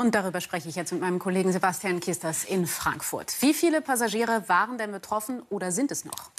Und darüber spreche ich jetzt mit meinem Kollegen Sebastian Kisters in Frankfurt. Wie viele Passagiere waren denn betroffen oder sind es noch?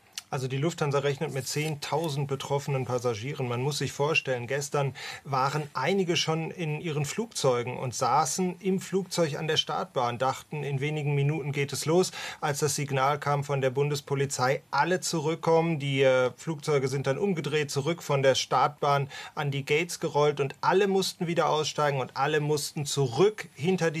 Also die Lufthansa rechnet mit 10.000 betroffenen Passagieren. Man muss sich vorstellen, gestern waren einige schon in ihren Flugzeugen und saßen im Flugzeug an der Startbahn, dachten, in wenigen Minuten geht es los. Als das Signal kam von der Bundespolizei, alle zurückkommen. Die äh, Flugzeuge sind dann umgedreht, zurück von der Startbahn an die Gates gerollt und alle mussten wieder aussteigen und alle mussten zurück hinter die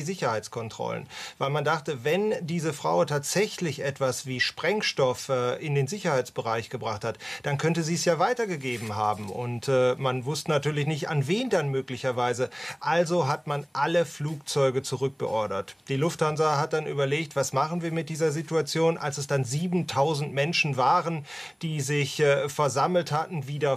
Sicherheitskontrollen. Weil man dachte, wenn diese Frau tatsächlich etwas wie Sprengstoff äh, in den Sicherheitskontrollen Sicherheitsbereich gebracht hat, dann könnte sie es ja weitergegeben haben. Und äh, man wusste natürlich nicht, an wen dann möglicherweise. Also hat man alle Flugzeuge zurückbeordert. Die Lufthansa hat dann überlegt, was machen wir mit dieser Situation, als es dann 7000 Menschen waren, die sich äh, versammelt hatten, wieder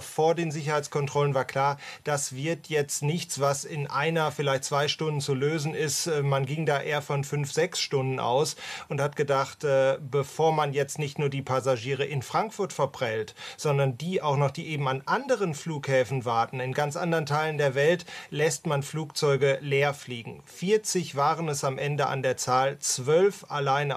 vor den Sicherheitskontrollen, war klar, das wird jetzt nichts, was in einer, vielleicht zwei Stunden zu lösen ist. Äh, man ging da eher von fünf, sechs Stunden aus und hat gedacht, äh, bevor man jetzt nicht nur die Passagiere in Frankreich Frankfurt verprellt, sondern die auch noch, die eben an anderen Flughäfen warten, in ganz anderen Teilen der Welt, lässt man Flugzeuge leer fliegen. 40 waren es am Ende an der Zahl, 12 alleine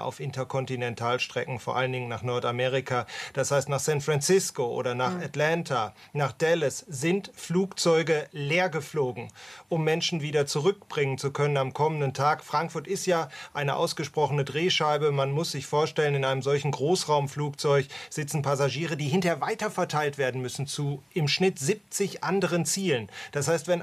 auf Interkontinentalstrecken, vor allen Dingen nach Nordamerika. Das heißt, nach San Francisco oder nach mhm. Atlanta, nach Dallas sind Flugzeuge leer geflogen, um Menschen wieder zurückbringen zu können am kommenden Tag. Frankfurt ist ja eine ausgesprochene Drehscheibe. Man muss sich vorstellen, in einem solchen Großraumflugzeug sitzen sitzen Passagiere, die hinterher weiterverteilt werden müssen zu im Schnitt 70 anderen Zielen. Das heißt, wenn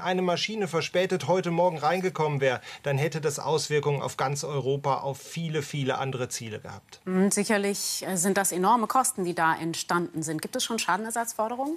eine Maschine verspätet heute Morgen reingekommen wäre, dann hätte das Auswirkungen auf ganz Europa, auf viele, viele andere Ziele gehabt. Hm, sicherlich äh, sind das enorme Kosten, die da entstanden sind. Gibt es schon Schadenersatzforderungen?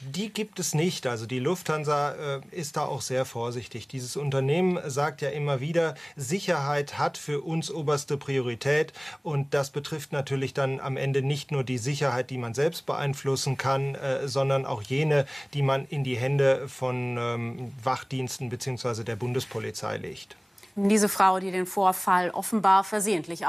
Die gibt es nicht. Also die Lufthansa äh, ist da auch sehr vorsichtig. Dieses Unternehmen sagt ja immer wieder, Sicherheit hat für uns oberste Priorität. Und das betrifft natürlich dann am Ende nicht nur die Sicherheit, die man selbst beeinflussen kann, äh, sondern auch jene, die man in die Hände von ähm, Wachdiensten bzw. der Bundespolizei legt. Diese Frau, die den Vorfall offenbar versehentlich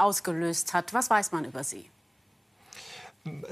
ausgelöst hat, was weiß man über sie?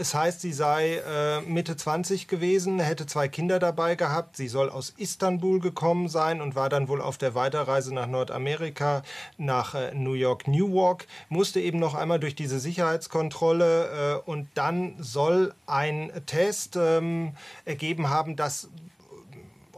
Es heißt, sie sei äh, Mitte 20 gewesen, hätte zwei Kinder dabei gehabt. Sie soll aus Istanbul gekommen sein und war dann wohl auf der Weiterreise nach Nordamerika, nach äh, New York, Newark, musste eben noch einmal durch diese Sicherheitskontrolle äh, und dann soll ein Test ähm, ergeben haben, dass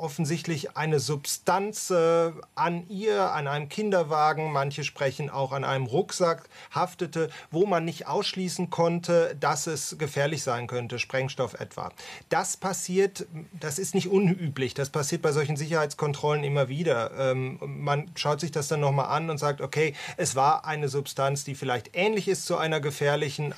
offensichtlich eine Substanz äh, an ihr, an einem Kinderwagen, manche sprechen auch an einem Rucksack, haftete, wo man nicht ausschließen konnte, dass es gefährlich sein könnte, Sprengstoff etwa. Das passiert, das ist nicht unüblich, das passiert bei solchen Sicherheitskontrollen immer wieder. Ähm, man schaut sich das dann nochmal an und sagt, okay, es war eine Substanz, die vielleicht ähnlich ist zu einer gefährlichen,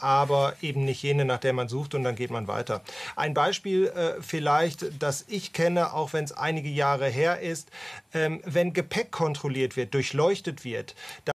aber eben nicht jene, nach der man sucht und dann geht man weiter. Ein Beispiel äh, vielleicht, das ich kenne, auch wenn es einige Jahre her ist, ähm, wenn Gepäck kontrolliert wird, durchleuchtet wird,